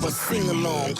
have a sing along.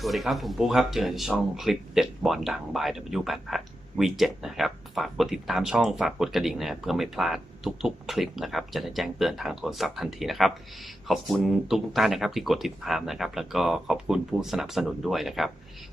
สวัสดีครับ ผมปุ๊ครับ เจอในช่องคลิปเด็ดบอลดังบาย W88 V7 นะครับ ฝากกดติดตามช่องฝากกดกระดิ่งนะเพื่อไม่พลาดทุกๆ คลิปนะครับ จะได้แจ้งเตือนทางโทรศัพท์ทันทีนะครับ ขอบคุณทุกท่านนะครับที่กดติดตามนะครับ แล้วก็ขอบคุณผู้สนับสนุนด้วยนะครับ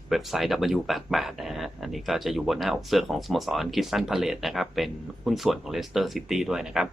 เว็บไซต์ W88 นะฮะอันนี้ก็จะอยู่บนหน้าอกเสื้อของสโมสรคิสซันพาเลตนะครับ เป็นหุ้นส่วนของเลสเตอร์ซิตี้ด้วยนะครับ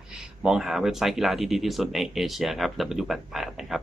มองหาเว็บไซต์กีฬาที่ดีที่สุดในเอเชียครับ W88 นะครับ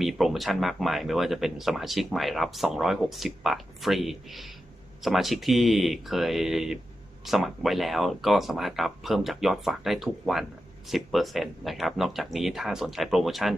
มีโปรโมชั่นมากมาย ไม่ว่าจะเป็นสมาชิกใหม่รับ 260 บาทฟรี สมาชิกที่เคย สมัครไว้แล้วก็สามารถรับเพิ่มจากยอดฝากได้ทุกวัน 10%นะครับ นอกจากนี้ถ้าสนใจโปรโมชั่น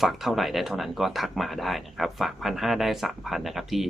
ฝากเท่าไหร่ได้เท่านั้นก็ทักมาได้นะครับ ฝากพันห้าได้สามพันนะครับที่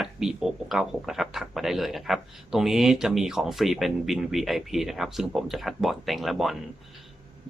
at bo 96นะครับ ทักมาได้เลยนะครับ ตรงนี้จะมีของฟรีเป็นบิน VIP นะครับ ซึ่งผมจะคัดบอลเต็งและบอล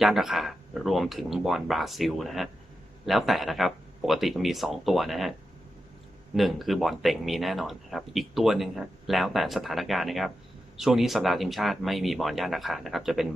ย่านราคารวมถึงบอลบราซิลนะฮะแล้วแต่นะครับปกติจะมี 2 ตัวนะฮะหนึ่งคือบอลเต็งมีแน่นอนนะครับ อีกตัวหนึ่งฮะแล้วแต่สถานการณ์นะครับ ช่วงนี้สัปดาห์ทีมชาติไม่มีบอลย่านราคานะครับ จะเป็น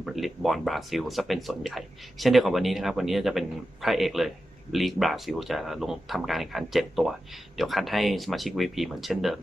บอลบราซิลซะเป็นส่วนใหญ่ เช่นเดียวกับวันนี้นะครับ วันนี้จะเป็นพระเอกเลยลีกบราซิลจะลงทำการแข่งขัน 7 ตัว เดี๋ยวคัดให้สมาชิก VP เหมือนเช่นเดิม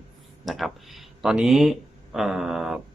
นะครับ ตอนนี้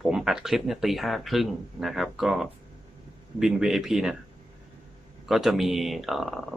ผมอัดคลิปเนี่ยตีห้าครึ่งนะครับ ก็บิน VIP เนี่ยก็จะมีอ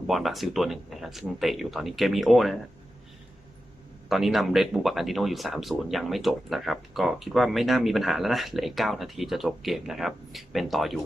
บอลบราซิลตัวหนึ่งนะฮะซึ่งเตะอยู่ตอนนี้เกมิโอนะฮะ ตอนนี้นำเรดบูบักอันติโนอยู่ 3-0 ยังไม่จบนะครับ ก็คิดว่าไม่น่ามีปัญหาแล้วนะเหลือ9นาทีจะจบเกมนะครับ เป็นต่ออยู่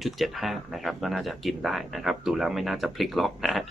0.75 นะครับ ก็น่าจะกินได้นะครับ ดูแล้วไม่น่าจะพลิกล็อกนะฮะ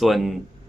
ส่วน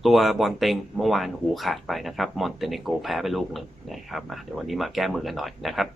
ตัวบอลเต็งเมื่อวานหูขาดไปนะครับ มอนเตเนโกแพ้ไปลูกหนึ่งนะครับเดี๋ยววันนี้มาแก้มือกันหน่อยนะครับ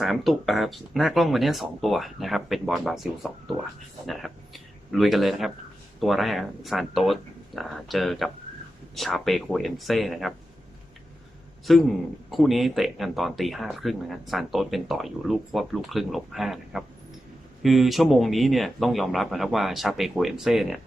สามตัวหน้ากล้องวันนี้สองตัวนะครับ เป็นบอลบราซิลสองตัวนะครับลุยกันเลยนะครับ ตัวแรกซานโตส เจอกับชาเปโคเอนเซ่นะครับ ซึ่งคู่นี้เตะกันตอนตีห้าครึ่งนะฮะซานโตสเป็นต่ออยู่ลูกควบลูกครึ่งลบห้านะครับ คือชั่วโมงนี้เนี่ยต้องยอมรับนะครับว่าชาเปโคเอนเซ่เนี่ย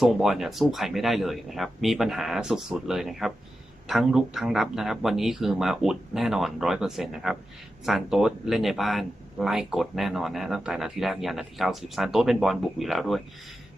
ทรงบอลเนี่ยสู้ใครไม่ได้เลยนะครับ มีปัญหาสุดๆเลยนะครับ ทั้งรุกทั้งรับนะครับ วันนี้คือมาอุดแน่นอนร้อยเปอร์เซ็นต์นะครับซานโตสเล่นในบ้านไล่กดแน่นอนนะตั้งแต่นาทีแรกยันนาทีเก้าสิบซานโตสเป็นบอลบุกอยู่แล้วด้วย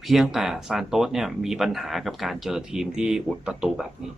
เพียงแต่ซานโตสเนี่ยมีปัญหากับการเจอทีมที่อุดประตูแบบนี้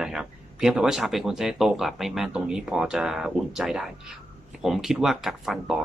นะครับ เพียงแต่ว่าชาเป็นคนเซโตกลับไม่แม่นตรงนี้พอจะอุ่นใจได้ ผมคิดว่ากัดฟันต่อ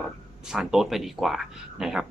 ซานโตสไปดีกว่านะครับ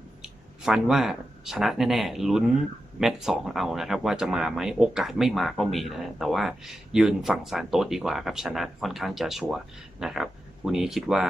ฟันว่าชนะแน่ๆลุ้นเม็ดสองเอานะครับ ว่าจะมาไหมโอกาสไม่มาก็มีนะแต่ว่ายืนฝั่งซานโตสดีกว่าครับชนะค่อนข้างจะชัวร์นะครับคู่นี้คิดว่า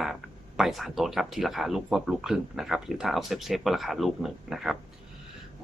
ไปซานโตสครับที่ราคาลูกควบลูกครึ่งนะครับหรือถ้าเอาเซฟเซฟก็ราคาลูกหนึ่งนะครับ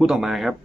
คู่ต่อมาครับ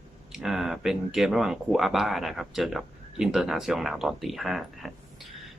อ่าเป็นเกมระหว่างคูอาบ้านะครับ เจอกับอินเตอร์นาเซียนแนลตอนตีห้านะฮะ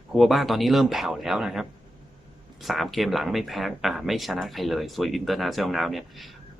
คูอาบ้าตอนนี้เริ่มแผ่วแล้วนะครับสามเกมหลังไม่แพ้อ่าไม่ชนะใครเลย ส่วนอินเตอร์นาเซียนแนลเนี่ย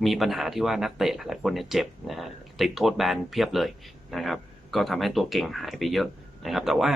มีปัญหาที่ว่านักเตะหลายคนเนี่ยเจ็บนะฮะติดโทษแบนเพียบเลยนะครับ ก็ทำให้ตัวเก่งหายไปเยอะนะครับ แต่ว่า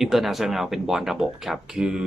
อินเตอร์นาเซียนแนลเป็นบอลระบบครับ คือ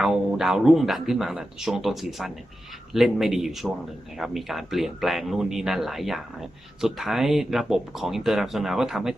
เอาดาวรุ่งดันขึ้นมาแต่ช่วงต้นซีซั่นเนี่ยเล่นไม่ดีอยู่ช่วงหนึ่งนะครับ มีการเปลี่ยนแปลงนู่นนี่นั่นหลายอย่างนะสุดท้ายระบบของอินเตอร์เนชั่นแนลก็ทำให้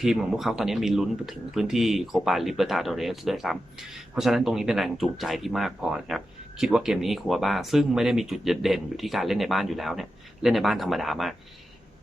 ทีมของพวกเขาตอนนี้มีลุ้นไปถึงพื้นที่โคปาลิเบอร์ตาโดเรสด้วยซ้ำเพราะฉะนั้นตรงนี้เป็นแรงจูงใจที่มากพอนะครับคิดว่าเกมนี้คัวบ้าซึ่งไม่ได้มีจุดเด่นอยู่ที่การเล่นในบ้านอยู่แล้วเนี่ยเล่นในบ้านธรรมดามาก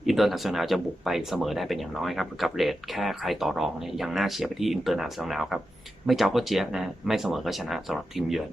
อินเตอร์เนชั่นแนลจะบุกไปเสมอได้เป็นอย่างน้อยครับ กับเรทแค่ใครต่อรองเนี่ยยังน่าเชียร์ไปที่อินเตอร์เนชั่นแนลครับ ไม่เจ้าก็เจี๊ยบนะไม่เสมอก็ชนะสำหรับทีมเยือน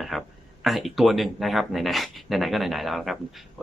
นะครับอะอีกตัวหนึ่งนะครับไหนๆไหนก็ไหนๆแล้วนะครับ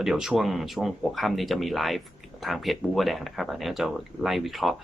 เดี๋ยวช่วงช่วงหัวค่ำนี้จะมีไลฟ์ทางเพจบูวแดงนะครับ อันนี้ก็จะไล่วิเคราะห์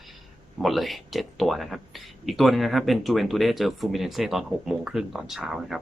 หมดเลย 7 ตัวนะครับ อีกตัวหนึงนะครับ เป็นจูเวนตูเดเจอฟูมิเนเซ่ตอน6โมงครึ่งตอนเช้านะครับ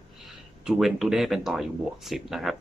จูเวนตูเดเป็นต่ออยู่บวก 10 นะครับ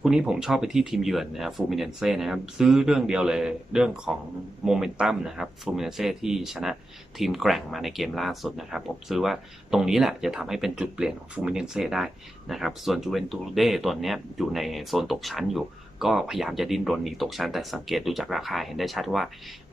คู่นี้ผมชอบไปที่ทีมเยือนนะครับฟูมิเนเซ่นะครับ ซื้อเรื่องเดียวเลยเรื่องของโมเมนตัมนะครับฟูมิเนเซ่ที่ชนะทีมแกร่งมาในเกมล่าสุดนะครับ ผมซื้อว่าตรงนี้แหละจะทำให้เป็นจุดเปลี่ยนของฟูมิเนเซ่ได้นะครับ ส่วนจูเวนตูเดตัวเนี้ยอยู่ในโซนตกชั้นอยู่ ก็พยายามจะดิ้นรนหนีตกชั้น แต่สังเกตดูจากราคาเห็นได้ชัดว่า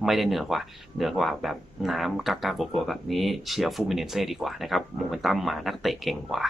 ไม่ได้เหนือกว่า เหนือกว่าแบบน้ำกากาโกโกแบบนี้เชียร์ฟูมิเนเซ่ดีกว่านะครับโมเมนตัมมานักเตะเก่งกว่า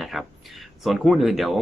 นะครับ ส่วนคู่อื่นเดี๋ยว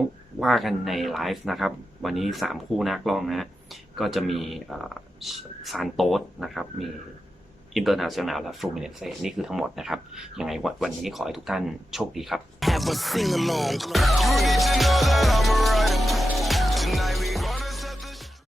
ว่ากันในไลฟ์นะครับ วันนี้ 3 คู่นักลองนะฮะก็จะมีซานโตสนะครับ มีอินเตอร์เนชั่นแนลและฟลูมิเนเซ่นี่คือทั้งหมดนะครับ ยังไงวันวันนี้ขอให้ทุกท่านโชคดีครับ